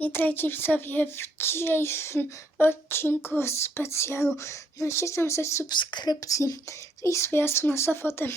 Witajcie widzowie w dzisiejszym odcinku specjalu na 700 subskrypcji i zwiastu na sobotę.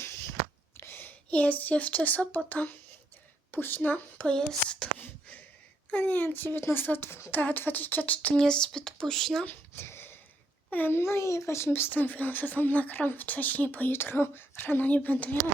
Jest jeszcze sobota, późna, bo jest, no nie wiem, 19.20 to nie jest zbyt późno. Em, No i właśnie postanowiłam, że wam nagram wcześniej, bo jutro rano nie będę miała.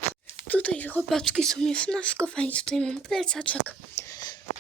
Tutaj chłopaczki są mi wnaszkowani, tutaj mam plecaczek.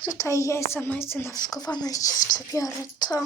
Tutaj jest sama jestem naszkowana, jeszcze biorę to,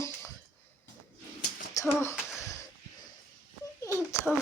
to i to.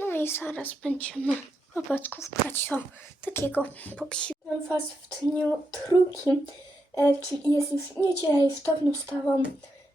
No i zaraz będziemy chłopaczków brać do takiego popsiku. Witam Was w dniu drugim, e, czyli jest już niedziela, już dawno wstałam.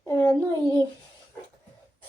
E, no i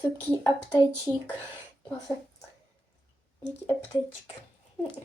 szybki update'ik. Boże, jaki update'ik?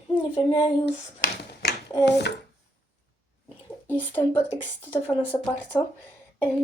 Nie wiem, ja już e, jestem podekscytowana za bardzo.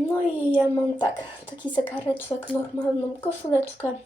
No i ja mam tak, taki zegareczek, normalną koszuleczkę.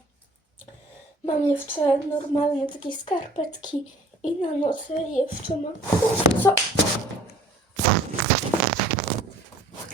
Mam jeszcze normalne takie skarpetki i na nocy jeszcze mam... Co?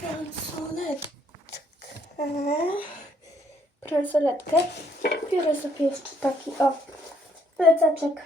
Bransoletkę. Bransoletkę. Biorę sobie jeszcze taki, o, plecaczek.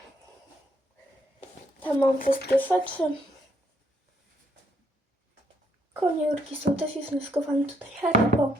Tam mam wszystkie rzeczy. Koniurki są też już myszkowane tutaj Haribo.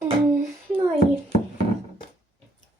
Mm, No i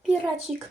piracik.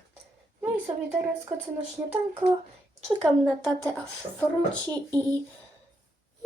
No i sobie teraz kończę na śniadanko. Czekam na tatę aż wróci i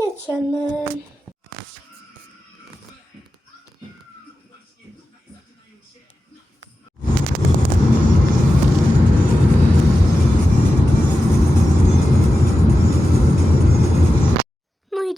jedziemy.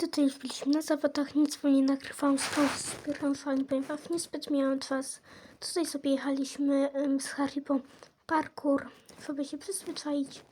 Tutaj byliśmy na zawodach, nic wam nie nagrywałam, stąd zbieram fajnie, powiem wam, niezbyt miałam czas. Tutaj sobie jechaliśmy em, z Haribo parkour, żeby się przyzwyczaić.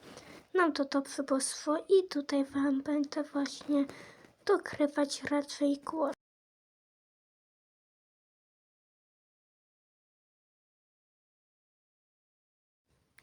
Nam to dobrze poszło i tutaj wam będę właśnie dogrywać raczej głos.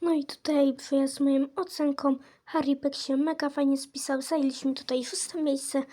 No i tutaj wyjazd z moją ocenką. Harry się mega fajnie spisał. Zajęliśmy tutaj szóste miejsce,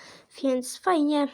więc fajnie.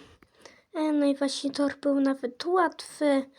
E, No i właśnie tor był nawet łatwy.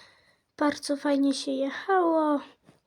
Bardzo fajnie się jechało.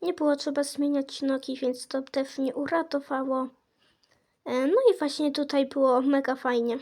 Nie było trzeba zmieniać nogi, więc to też mnie uratowało. E, No i właśnie tutaj było mega fajnie.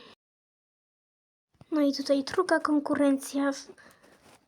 No i tutaj druga konkurencja.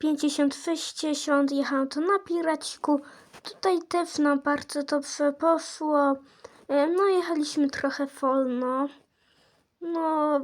50-60 jechałam to na piraciku. Tutaj też nam bardzo dobrze poszło. E, No jechaliśmy trochę wolno. No,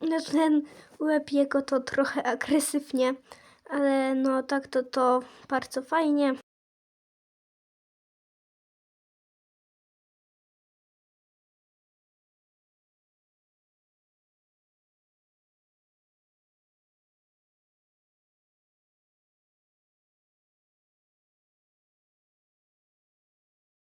no ten łeb jego to trochę agresywnie, ale no tak to to bardzo fajnie.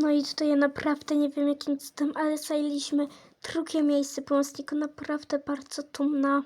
No i tutaj ja naprawdę nie wiem jakim cudem, ale zajęliśmy drugie miejsce. Niego naprawdę bardzo dumna.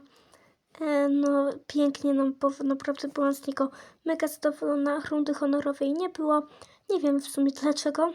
E, no pięknie nam poszło, naprawdę niego mega zadowolona. Rundy honorowej nie było. Nie wiem w sumie dlaczego,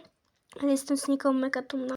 ale jestem z niego mega dumna.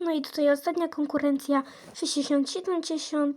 No i tutaj ostatnia konkurencja 60-70.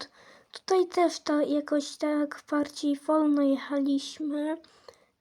Tutaj też to jakoś tak bardziej wolno jechaliśmy.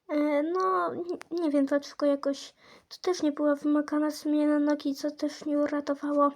E, No, nie, wiem dlaczego jakoś to też nie była wymagana zmiana nogi, co też nie uratowało.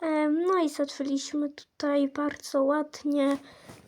E, No i zaczęliśmy tutaj bardzo ładnie.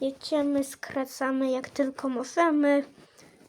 Jedziemy, skracamy jak tylko możemy.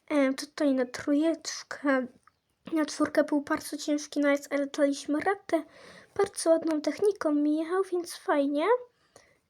E, Tutaj na trójeczkę. Na czwórkę był bardzo ciężki najazd, ale daliśmy radę. Bardzo ładną techniką mi jechał, więc fajnie.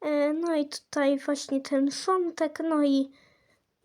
E, No i tutaj właśnie ten szontek, no i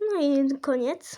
no i koniec.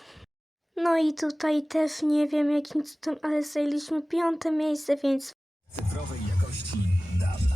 No i tutaj też nie wiem jakim cudem, ale zajęliśmy piąte miejsce, więc cyfrowej jakości DAB.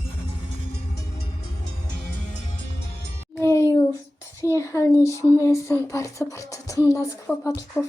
my już przyjechaliśmy. Jestem bardzo, bardzo dumna z chłopaczków.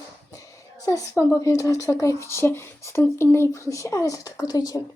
Zaraz wam powiem dlaczego, jak widzicie, jestem w innej bluzie, ale do tego dojdziemy.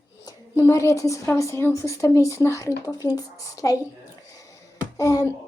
Numer jeden sprawa zajęłam szóste miejsce na Hrybo, więc slay.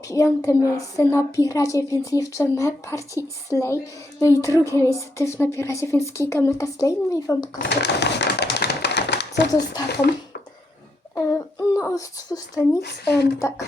Piąte miejsce na Piracie, więc jeszcze partii slay. No i drugie miejsce też na Piracie, więc kilka mega slay. No i wam pokażę, co dostałam. No, z szóste nic, tak.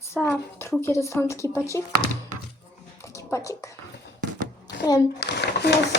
Za drugie dostałam taki bacik. Taki bacik. Um,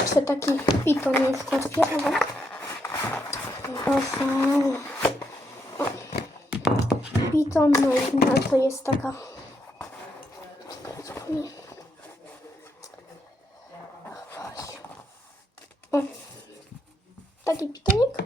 jeszcze taki piton już otwierałam. Proszę. Piton, no i na to jest taka... O. Taki pitonik.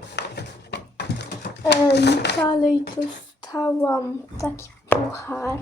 Em, dalej dostałam taki puchar.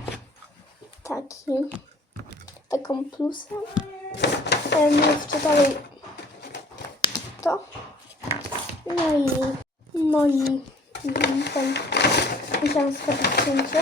Taki. Taką plusę. Em, jeszcze dalej to. No i, no i ten, musiałam zrobić zdjęcie.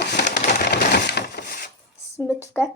Smyczkę.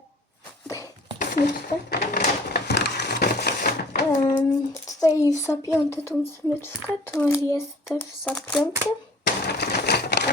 Smyczkę. Um, tutaj zapiąte tą smyczkę, to jest też zapiąte.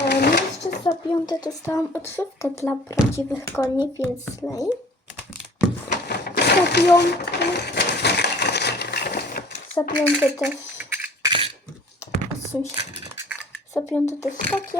Um, jeszcze zapiąte dostałam odżywkę dla prawdziwych koni, więc slay zapiąte. Zapiąte też. Zapiąte też takie.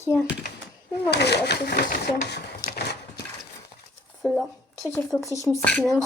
Takie. No i oczywiście. Flo. Trzecie flo gdzieś mi skinęło.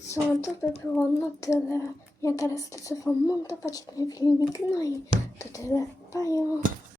Co, to by było na tyle. Ja teraz lecę wam montować ten filmik. No i to tyle. Bye.